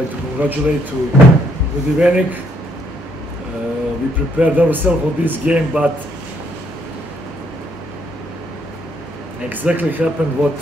like to congratulate to Rudi Venik. Uh, we prepared ourselves for this game, but exactly happened what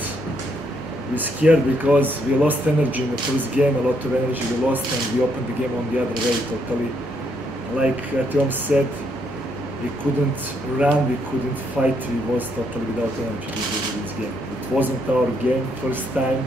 we scared because we lost energy in the first game, a lot of energy we lost, and we opened the game on the other way totally. Like Artyom said, we couldn't run, we couldn't fight, we was totally without energy in this game. It wasn't our game first time.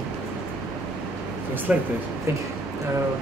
Translate that. Thank you. Uh, uh,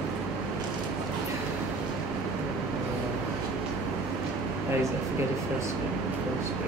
I, I forget the first one.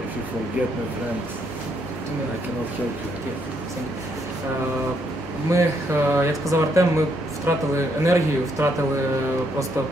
If you forget, my friend, I cannot help you. Е, Ми, е, як сказав Артем, ми втратили енергію, втратили просто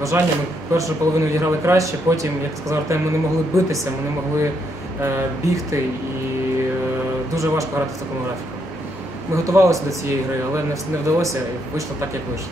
бажання. Ми першу половину відіграли краще, потім, як сказав Артем, ми не могли битися, ми не могли е, бігти і е, дуже важко грати в такому графіку. Ми готувалися до цієї гри, але не, не вдалося і вийшло так, як вийшло.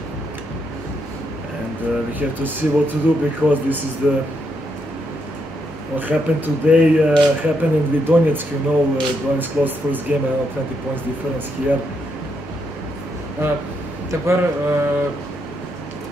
and uh, we have to see what to do because this is the what happened today uh, happened the Donetsk. You know, uh, Donetsk lost first game around 20 points difference here. Е, Тепер е,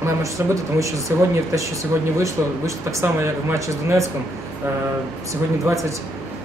маємо щось робити, тому що сьогодні те, що сьогодні вийшло, вийшло так само, як в матчі з Донецьком. Е, Сьогодні 20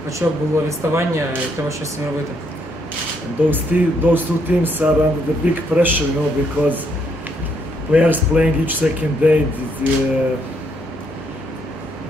очок було відставання, і треба щось з цим робити. And those te- those two teams are under the big pressure, you know, because players playing each second day. it, Uh,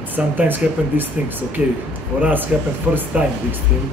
sometimes happen these things. Okay, for us happened first time this thing.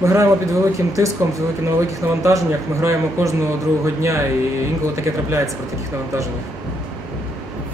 Ми граємо під великим тиском, на великих навантаженнях. Ми граємо кожного другого дня, і інколи таке трапляється при таких навантаженнях.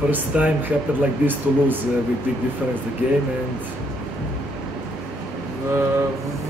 First time happened like this to lose uh, with big difference the game and Е,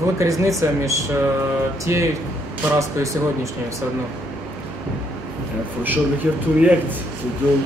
Велика різниця між е, тією поразкою сьогоднішньою все одно. uh, for sure we have to react to do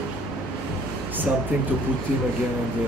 something to put him again on the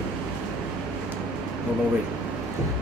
normal way.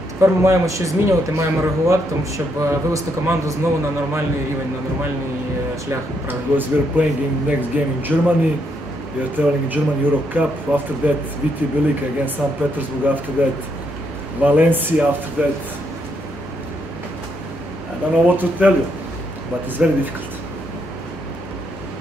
Тепер ми маємо щось змінювати, маємо реагувати, тому щоб е, вивести команду знову на нормальний рівень, на нормальний е, шлях. Because we're playing in next game in Germany, we are traveling in German Euro Cup. After that, VT Bilik against St. Petersburg. After that, Valencia. After that, I don't know what to tell you, but it's very difficult.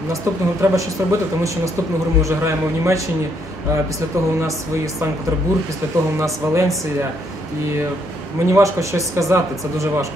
Наступного треба щось робити, тому що наступну гру ми вже граємо в Німеччині. Після того у нас виїзд Санкт-Петербург, після того у нас Валенсія. І мені важко щось сказати, це дуже важко.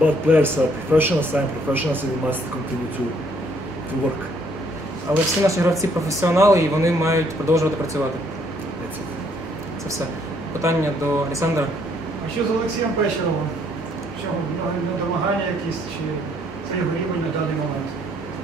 But players are professionals. I'm professionals, and we must continue to to work. Але всі наші гравці професіонали і вони мають продовжувати працювати. That's it. Це все. Питання до Олександра. А що з Олексієм Печеровим? Що недомагання якісь, чи це його рівень на даний момент?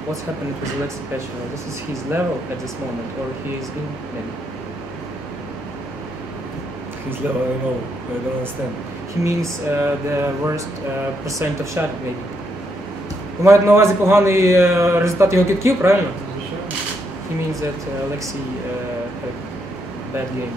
What's happening with Alexei Pechero? This is his level at this moment, or he is in maybe? His level, I don't know. I don't understand. He means uh, the worst uh, percent of shot, maybe. Ви маєте на увазі поганий е, результат його китків, правильно? Звичайно. He means that uh, Alexei uh, had bad game.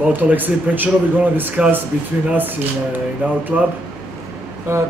About Alexei Pechero, we're gonna discuss between us in, uh, in our club. Е,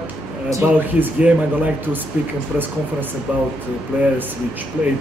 About his game, I'd like to speak in press conference about uh, players which played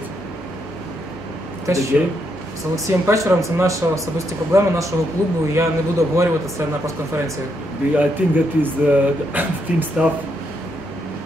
Те, the що game. з Олексієм Печером це наші особисті проблеми нашого клубу, і я не буду обговорювати це на прес-конференції. We- I think that is the, the team stuff,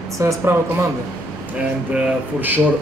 Це справа команди. and uh, for sure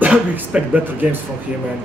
we expect better games from him and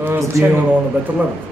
Е, to be on, Звичайно, on a better level for sure.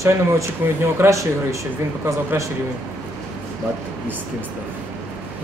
Звичайно, ми очікуємо від нього кращої гри, щоб він показував кращий рівень.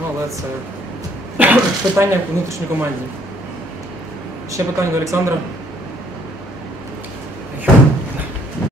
Ну, але це питання внутрішній команді. Ще питання до Олександра. Thank you.